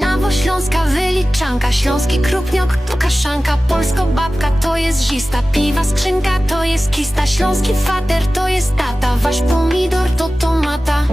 Nawo śląska wyliczanka, śląski krupniok to kaszanka, polsko babka to jest zista, piwa skrzynka to jest kista, śląski fater to jest tata, wasz pomidor to tomata,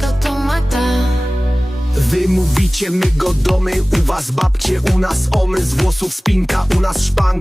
to tomata. Wy mówicie my go domy, u was babcie, u nas omy z włosów spinka, u nas szpanga,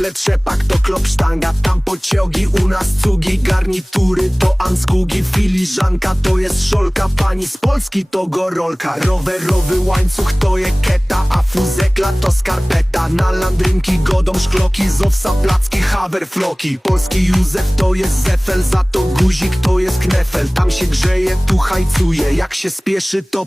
zwykle trzepak to klop sztanga, tam pociogi, u nas cugi, garnitury to anskugi, filiżanka to jest szolka, pani z Polski to gorolka, rowerowy łańcuch to je keta, a fuzekla to skarpeta, na landrynki godą szkloki, z owsa placki, hawerfloki, polski Józef to jest zefel, za to guzik to jest knefel, tam się grzeje, tu hajcuje, jak się spieszy to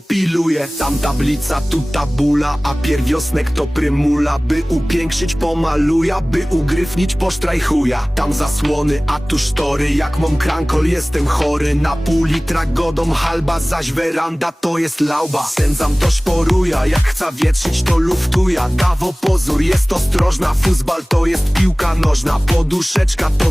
piluje, tam tablica, tu tabula, a pierwiosnek to prymula, by upiększyć pomaluja, by ugryfnić posztrajchuja, tam zasłony, a tu sztory, jak mom krankol jestem chory, na pół litra godą halba, zaś weranda to jest lauba, sędzam to szporuja, jak chce wietrzyć to luftuja, dawo pozór, jest ostrożna, fuzbal to jest piłka nożna, poduszeczka to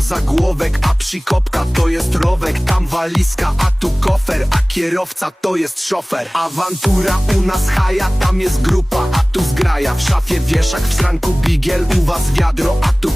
zagłówek, a przykopka to jest rowek, tam walizka, a tu kofer, a kierowca to jest szofer, awantura u nas haja, tam jest grupa, a tu zgraja, w szafie wieszak, w szranku bigiel, u was wiadro, a tu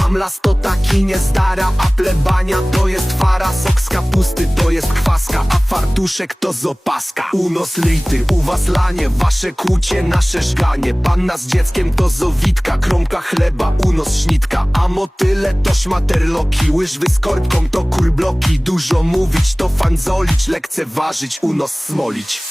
mam las to taki nie stara, a plebania to jest fara, sok z kapusty to jest kwaska, a fartuszek to z opaska, unos lity, u was lanie, wasze kłucie, nasze żganie, panna z dzieckiem to zowitka, kromka chleba, unos sznitka, a motyle to szmaterloki, łyżwy z korbką to kurbloki, dużo mówić to fanzolić, lekceważyć, unos smolić.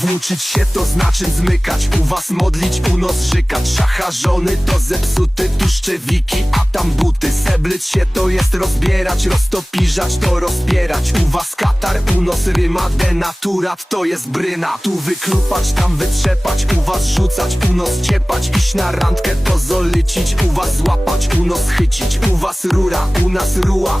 Włóczyć się to znaczy zmykać U was modlić, u nos żykać Szacharzony to zepsuty tuszczewiki A tam buty, seblyć się to jest rozbierać Roztopiżać to rozbierać U was katar, u nos ryma Denaturat to jest bryna. Tu wyklupać, tam wytrzepać U was rzucać, u nos ciepać. Iść na randkę to zolycić U was złapać, u nos chycić. U was rura, u nas ruła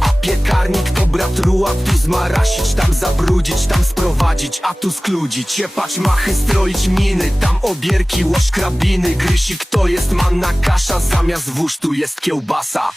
A piekarnik to brat ruła. Tu zmarasić, tam zabrudzić Tam sprowadzić, a tu skludzić. Ciepać machy, stroić miny Tam obierki, łoż krabiny. Grysik to jest manna kasza Zamiast wóż tu jest kiełbasa